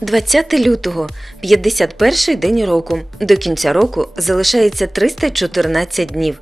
20 лютого, 51-й день року. До кінця року залишається 314 днів.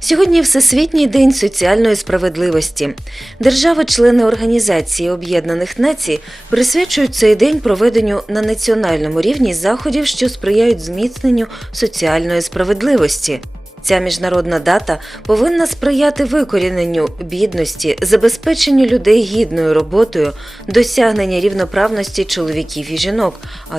Сьогодні Всесвітній день соціальної справедливості. Держави-члени Організації Об'єднаних Націй присвячують цей день проведенню на національному рівні заходів, що сприяють зміцненню соціальної справедливості. Ця міжнародна дата повинна сприяти викоріненню бідності, забезпеченню людей гідною роботою, досягненню рівноправності чоловіків і жінок, а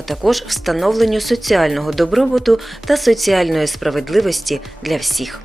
також встановленню соціального добробуту та соціальної справедливості для всіх.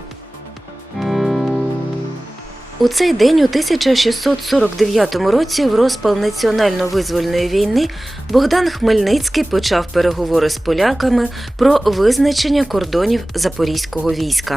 У цей день, у 1649 році, в розпал національно-визвольної війни, Богдан Хмельницький почав переговори з поляками про визначення кордонів запорізького війська.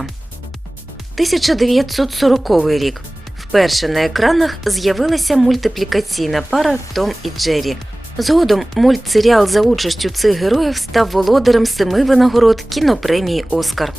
1940 рік. Вперше на екранах з'явилася мультиплікаційна пара Том і Джері. Згодом мультсеріал за участю цих героїв став володарем семи винагород кінопремії Оскар.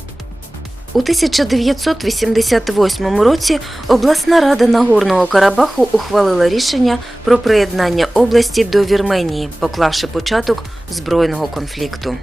У 1988 році обласна рада Нагорного Карабаху ухвалила рішення про приєднання області до Вірменії, поклавши початок збройного конфлікту.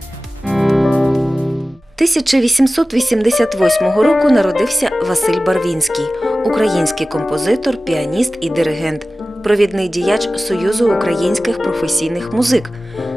1888 року народився Василь Барвінський, український композитор, піаніст і диригент, провідний діяч Союзу українських професійних музик,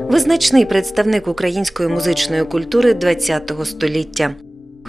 визначний представник української музичної культури ХХ століття.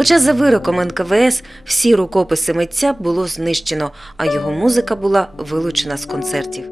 Хоча за вироком НКВС всі рукописи митця було знищено, а його музика була вилучена з концертів.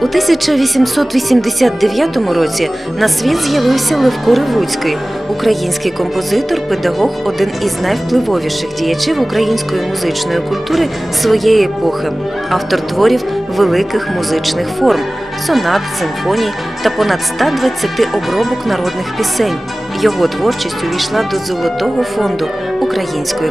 У 1889 році на світ з'явився Левко Ревуцький, український композитор, педагог, один із найвпливовіших діячів української музичної культури своєї епохи, автор творів великих музичних форм, сонат, симфоній та понад 120 обробок народних пісень. Його творчість увійшла до золотого фонду української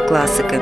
класики.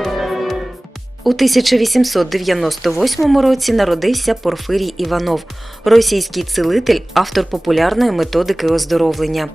У 1898 році народився Порфирій Іванов, російський цілитель, автор популярної методики оздоровлення.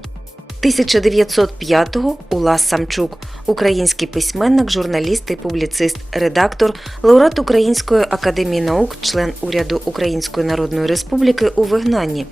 1905-го Улас Самчук, український письменник, журналіст і публіцист, редактор, лауреат Української академії наук, член уряду Української Народної Республіки у вигнанні,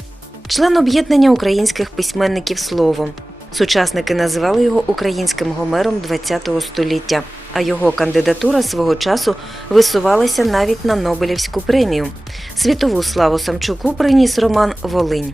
член об'єднання українських письменників словом. Сучасники називали його українським гомером ХХ століття, а його кандидатура свого часу висувалася навіть на Нобелівську премію. Світову славу Самчуку приніс роман Волинь.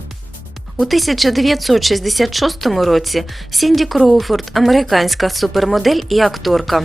У 1966 році Сінді Кроуфорд, американська супермодель і акторка.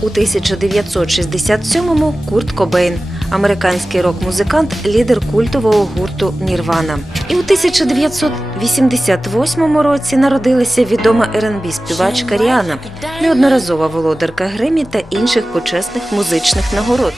У 1967-му Курт Кобейн, американський рок-музикант, лідер культового гурту Нірвана. І у 1988 році народилася відома R&B співачка Ріана, неодноразова володарка Гремі та інших почесних музичних нагород.